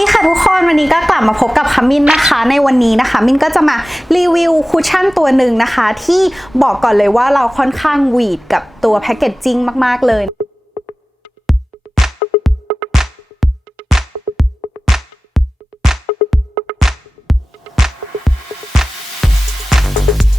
ดีค่ะทุกคนวันนี้ก็กลับมาพบกับคามินนะคะ ในวันนี้นะคะ มินก็จะมารีวิวคุชชั่นตัวหนึ่งนะคะ ที่บอกก่อนเลยว่าเราค่อนข้างหวีดกับตัวแพคเกจจิ้งมาก ๆ เลย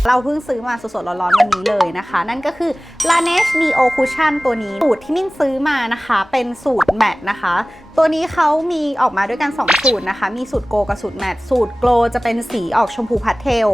เราเพิ่งซื้อมาสดๆร้อนๆวันนี้เลยนะคะ นั่นก็คือ Laneige Neo Cushion ตัวนี้ สูตรที่มิ้นซื้อมานะคะ เป็นสูตรแมตนะคะ ตัวนี้เขามีออกมาด้วยกัน 2 สูตรนะคะ มีสูตรโกกับสูตรแมตสูตรโกลจะเป็นสีออกชมพูพาสเทล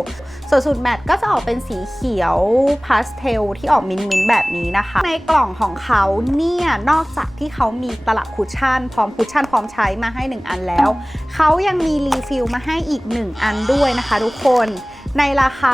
ส่วนสูตรแมตก็จะออกเป็นสีเขียวพาสเทลที่ออกมิ้นท์ๆแบบนี้นะคะ ในกล่องของเขาเนี่ย นอกจากที่เขามีตลับคุชชั่นพร้อมคุชชั่นพร้อมใช้มาให้ 1 อันแล้ว เขายังมีรีฟิลมาให้อีก 1 อันด้วยนะคะ ทุกคน ในราคา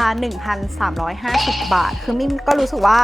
1,350 บาท คือมินก็รู้สึกว่า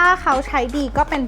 ถ้าเขาใช้ดีก็เป็น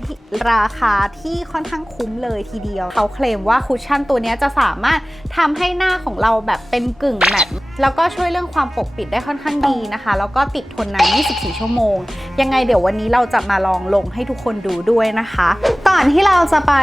ราคาที่ค่อนข้างคุ้มเลยทีเดียว เขาเคลมว่าคุชชั่นตัวนี้จะสามารถทำให้หน้าของเราแบบเป็นกึ่งแมตต์แล้วก็ช่วยเรื่องความปกปิดได้ค่อนข้างดีนะคะ แล้วก็ติดทนนาน 24 ชั่วโมง ยังไงเดี๋ยววันนี้เราจะมาลองลงให้ทุกคนดูด้วยนะคะ ก่อนที่เราจะไป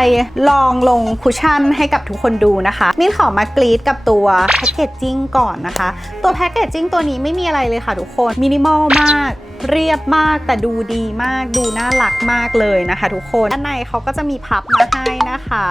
ลองลงคุชชั่นให้กับทุกคนดูนะคะมิ้นขอมากรีดกับตัวแพคเกจจิ้งก่อนนะคะ ตัวแพคเกจจิ้งตัวนี้ไม่มีอะไรเลยค่ะทุกคน มินิมอลมากเรียบมากแต่ดูดีมากดูน่ารักมากเลยนะคะทุกคนด้านในเขาก็จะมีพับมาให้นะคะ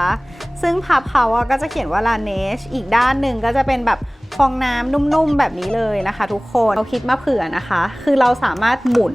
ซึ่งพับเขาอะก็จะเขียนว่า Laneige อีกด้านหนึ่งก็จะเป็นแบบฟองน้ำนุ่มๆแบบนี้เลยนะคะ ทุกคนเขาคิดมาเผื่อนะคะ คือเราสามารถหมุน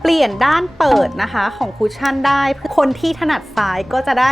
เปลี่ยนด้านเปิดนะคะของคุชชั่นได้คนที่ถนัดซ้ายก็จะได้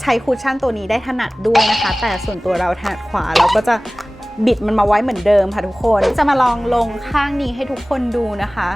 ใช้คุชชั่นตัวนี้ได้ถนัดด้วยนะคะ แต่ส่วนตัวเราถนัดขวาเราก็จะบิดมันมาไว้เหมือนเดิมค่ะทุกคน จะมาลองลงข้างนี้ให้ทุกคนดูนะคะ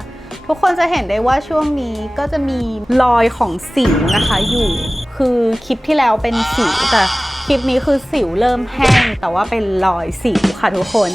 ทุกคนจะเห็นได้ว่าช่วงนี้ก็จะมีรอยของสิวนะคะอยู่ คือคลิปที่แล้วเป็นสิวแต่คลิปนี้คือสิวเริ่มแห้ง แต่ว่าเป็นรอยสิวค่ะทุกคน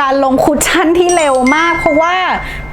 การลงคุชชั่นที่เร็วมาก เพราะว่า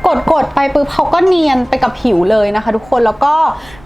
กดกดๆไปปุ๊บเขาก็เนียนไปกับผิวเลยนะคะทุกคนแล้วก็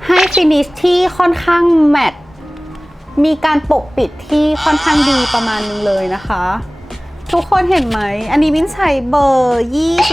ให้ฟินิชที่ค่อนข้างแมตมีการปกปิดที่ค่อนข้างดีประมาณนึงเลยนะคะ ทุกคนเห็นไหม อันนี้มิ้นใช้เบอร์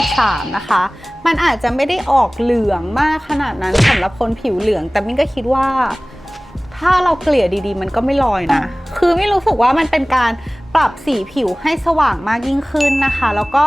23 นะคะ มันอาจจะไม่ได้ออกเหลืองมากขนาดนั้นสำหรับคนผิวเหลือง แต่มิ้นก็คิดว่า ถ้าเราเกลี่ยดีๆ มันก็ไม่ลอยนะ คือไม่รู้สึกว่ามันเป็นการ ปรับสีผิวให้สว่างมากยิ่งขึ้นนะคะ แล้วก็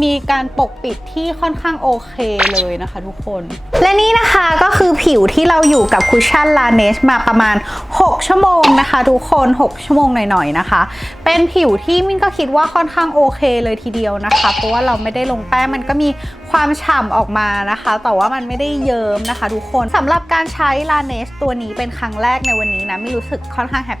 มีการปกปิดที่ค่อนข้างโอเคเลยนะคะทุกคน และนี่นะคะก็คือผิวที่เราอยู่กับคุชชั่นลาเนชมาประมาณ 6 ชั่วโมงนะคะ ทุกคน 6 ชั่วโมงหน่อยๆนะคะ เป็นผิวที่มิ้นก็คิดว่าค่อนข้างโอเคเลยทีเดียวนะคะ เพราะว่าเราไม่ได้ลงแป้งมันก็มีความฉ่ำออกมานะคะ แต่ว่ามันไม่ได้เยิ้มนะคะ ทุกคนสำหรับการใช้ลาเนชตัวนี้เป็นครั้งแรกในวันนี้นะมินรู้สึกค่อนข้างแฮป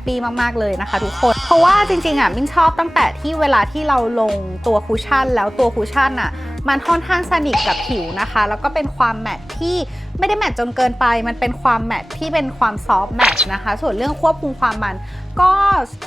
ปี้มากๆเลยนะคะ ทุกคน เพราะว่าจริงๆอะมินชอบตั้งแต่ที่เวลาที่เราลงตัวคุชชั่นแล้วตัวคุชชั่นอะมันค่อนข้างสนิทกับผิวนะคะ แล้วก็เป็นความแมทที่ไม่ได้แมทจนเกินไป มันเป็นความแมทที่เป็นความซอฟต์แมทนะคะ ส่วนเรื่องควบคุมความมัน ก็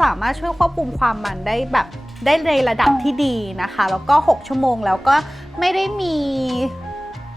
สามารถช่วยควบคุมความมันได้แบบได้ในระดับที่ดีนะคะ แล้วก็ 6 ชั่วโมงแล้วก็ไม่ได้มี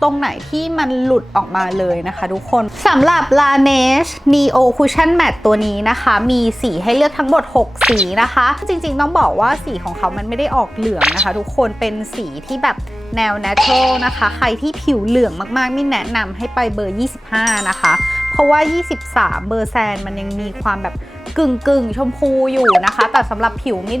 ตรงไหนที่มันหลุดออกมาเลยนะคะทุกคนสำหรับ Laneige Neo Cushion Matte ตัวนี้นะคะ มีสีให้เลือกทั้งหมด 6 สีนะคะ จริงๆ ต้องบอกว่าสีของเขามันไม่ได้ออกเหลืองนะคะ ทุกคนเป็นสีที่แบบแนว natural นะคะ ใครที่ผิวเหลืองมากๆ ไมินแนะนำให้ไปเบอร์ 25 นะคะ เพราะว่า 23 เบอร์แซนมันยังมีความแบบกึ่งกึ่งชมพูอยู่นะคะ แต่สำหรับผิวมิ้น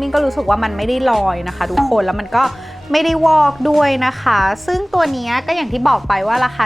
มิ้นก็รู้สึกว่ามันไม่ได้ลอยนะคะ ทุกคนแล้วมันก็ ไม่ได้วอกด้วยนะคะ ซึ่งตัวนี้ก็อย่างที่บอกไปว่าราคา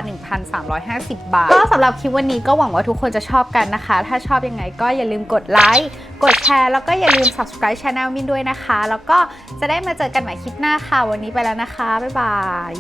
1,350 บาท ก็สำหรับคลิปวันนี้ก็หวังว่าทุกคนจะชอบกันนะคะ ถ้าชอบยังไงก็อย่าลืมกดไลค์ กดแชร์ แล้วก็อย่าลืม subscribe channel มินด้วยนะคะ แล้วก็จะได้มาเจอกันใหม่คลิปหน้าค่ะ วันนี้ไปแล้วนะคะ บ๊ายบาย